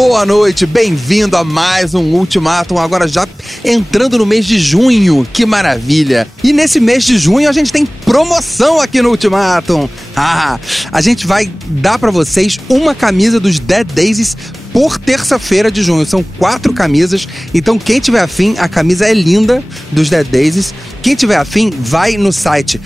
Boa noite, bem-vindo a mais um Ultimatum. Agora já entrando no mês de junho, que maravilha! E nesse mês de junho a gente tem promoção aqui no Ultimatum. Ah, a gente vai dar pra vocês uma camisa dos Dead Daisies por terça-feira de junho. São quatro camisas. Então, quem tiver afim, a camisa é linda dos Dead Daisies. Quem tiver afim, vai no site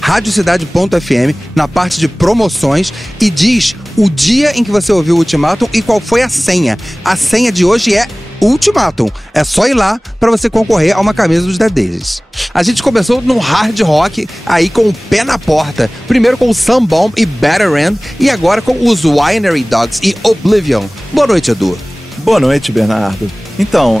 radiocidade.fm, na parte de promoções, e diz o dia em que você ouviu o Ultimatum e qual foi a senha. A senha de hoje é Ultimatum. É só ir lá para você concorrer a uma camisa dos Dead. A gente começou no hard rock, aí com o pé na porta. Primeiro com o Sunbomb e Better End, e agora com os Winery Dogs e Oblivion. Boa noite, Edu. Boa noite, Bernardo. Então,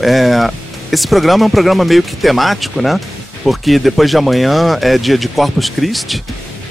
é, esse programa é um programa meio que temático, né? Porque depois de amanhã é dia de Corpus Christi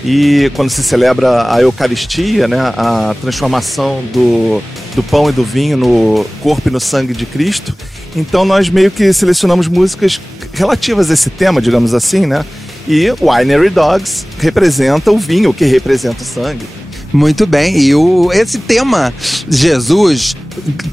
e quando se celebra a Eucaristia, né? A transformação do, do pão e do vinho no corpo e no sangue de Cristo. Então nós meio que selecionamos músicas relativas a esse tema, digamos assim, né? E Winery Dogs representa o vinho, que representa o sangue. Muito bem. E o, esse tema, Jesus,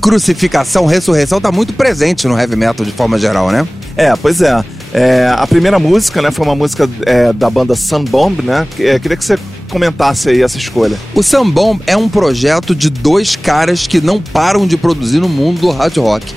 crucificação, ressurreição, tá muito presente no heavy metal de forma geral, né? É, pois é. É, a primeira música, né, foi uma música é, da banda Sunbomb, né? É, queria que você comentasse aí essa escolha. O Sambomb é um projeto de dois caras que não param de produzir no mundo do hard rock.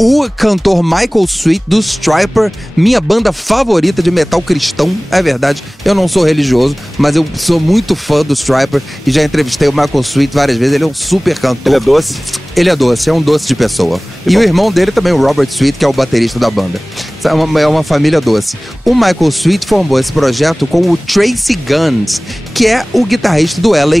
O cantor Michael Sweet, do Striper, minha banda favorita de metal cristão, é verdade. Eu não sou religioso, mas eu sou muito fã do Striper e já entrevistei o Michael Sweet várias vezes. Ele é um super cantor. Ele é doce? Ele é doce, é um doce de pessoa. Que e bom. o irmão dele também, o Robert Sweet, que é o baterista da banda. É uma, é uma família doce. O Michael Sweet formou esse projeto com o Tracy Guns, que é o guitarrista do LA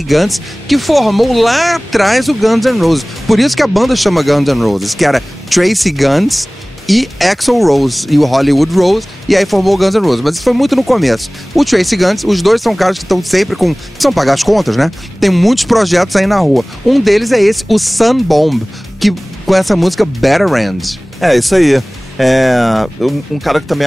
Guns, que formou lá atrás o Guns N' Roses. Por isso que a banda chama Guns N' Roses, que era Tracy Guns e Axl Rose e o Hollywood Rose, e aí formou o Guns N' Roses. Mas isso foi muito no começo. O Tracy Guns, os dois são caras que estão sempre com. São pagar as contas, né? Tem muitos projetos aí na rua. Um deles é esse, o Sun Bomb, que com essa música Better End. É, isso aí. É, um, um cara que também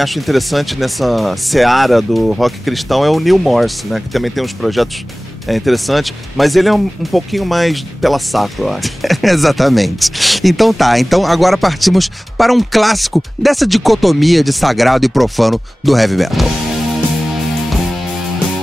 acho interessante nessa seara do rock cristão é o Neil Morse, né? Que também tem uns projetos é, interessantes, mas ele é um, um pouquinho mais pela saco, eu acho. Exatamente. Então tá, então agora partimos para um clássico dessa dicotomia de sagrado e profano do heavy metal.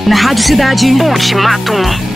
Na Rádio Cidade. Ultimatum.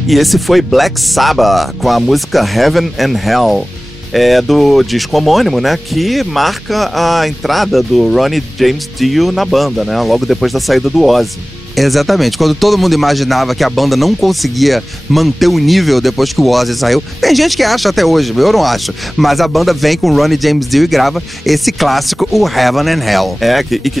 E esse foi Black Sabbath com a música Heaven and Hell. É do disco homônimo, né? Que marca a entrada do Ronnie James Dio na banda, né? Logo depois da saída do Ozzy. Exatamente. Quando todo mundo imaginava que a banda não conseguia manter o nível depois que o Ozzy saiu, tem gente que acha até hoje, eu não acho. Mas a banda vem com o Ronnie James Dio e grava esse clássico, o Heaven and Hell. É, que- e que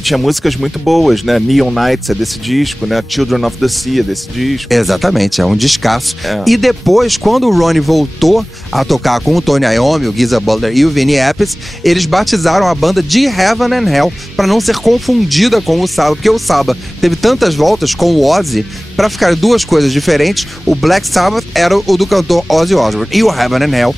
tinha músicas muito boas, né? Neon Nights é desse disco, né? Children of the Sea é desse disco. Exatamente, é um descasso. É. E depois, quando o Ronnie voltou a tocar com o Tony Iommi, o Giza Butler e o Vinny Appice, eles batizaram a banda de Heaven and Hell para não ser confundida com o Saba, porque o Saba teve tantas voltas com o Ozzy para ficar duas coisas diferentes. O Black Sabbath era o do cantor Ozzy Osbourne e o Heaven and Hell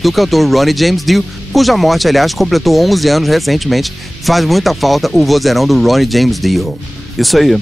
do cantor Ronnie James Dio, cuja morte, aliás, completou 11 anos recentemente. Faz muita falta o vozeirão do Ronnie James Dio. Isso aí.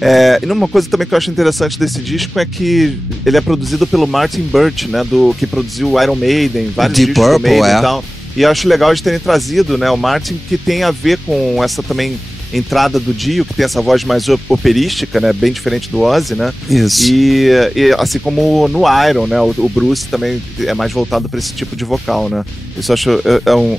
É, e uma coisa também que eu acho interessante desse disco é que ele é produzido pelo Martin Birch, né? Do, que produziu Iron Maiden, vários Deep discos Purple, Maiden é. e tal. E eu acho legal de terem trazido, né? O Martin, que tem a ver com essa também entrada do Dio, que tem essa voz mais op- operística, né? Bem diferente do Ozzy, né? Isso. E, e assim como no Iron, né? O, o Bruce também é mais voltado para esse tipo de vocal, né? Isso eu acho, é, é um,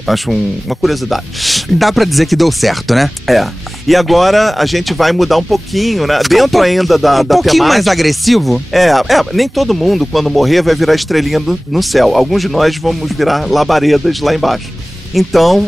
acho um- uma curiosidade. Dá pra dizer que deu certo, né? É. E agora a gente vai mudar um pouquinho, né? Dentro um ainda da, um da pouquinho temática. mais agressivo. É, é, nem todo mundo, quando morrer, vai virar estrelinha do- no céu. Alguns de nós vamos virar labaredas lá embaixo. Então,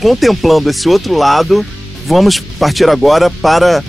contemplando esse outro lado, vamos partir agora para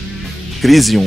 Crisium.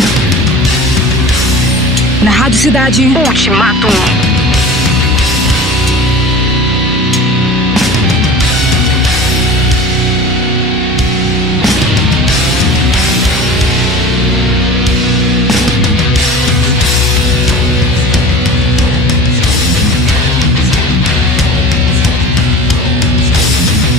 Na Rádio Cidade. Ultimato.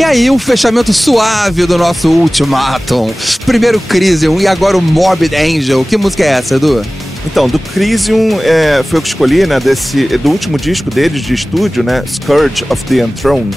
E aí, um fechamento suave do nosso Ultimatum. Primeiro Crisium e agora o Morbid Angel. Que música é essa, Edu? Então, do Crisium é, foi o que escolhi, né? Desse, do último disco deles de estúdio, né? Scourge of the Enthroned.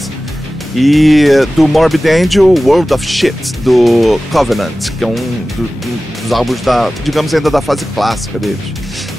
E do Morbid Angel, World of Shit, do Covenant, que é um, do- um dos álbuns da, digamos, ainda da fase clássica deles.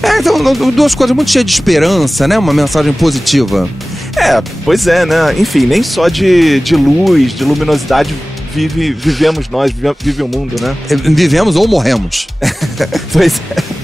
É, então, duas coisas muito cheias de esperança, né? Uma mensagem positiva. É, pois é, né? Enfim, nem só de, de luz, de luminosidade vive, vivemos nós, vive, vive o mundo, né? É, Vivemos ou morremos. Pois é.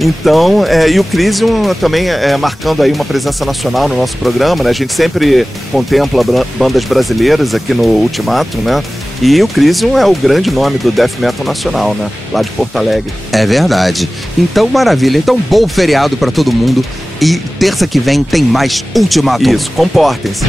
Então, é, e o Crisium também é marcando aí uma presença nacional no nosso programa, né? A gente sempre contempla bandas brasileiras aqui no Ultimatum, né? E o Crisium é o grande nome do death metal nacional, né? Lá de Porto Alegre. É verdade. Então, maravilha. Então, bom feriado pra todo mundo. E terça que vem tem mais Ultimatum. Isso, comportem-se.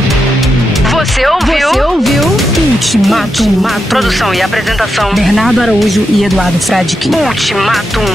Você ouviu? Você ouviu Ultimato. Produção e apresentação. Bernardo Araújo e Eduardo Fradique. Ultimatum.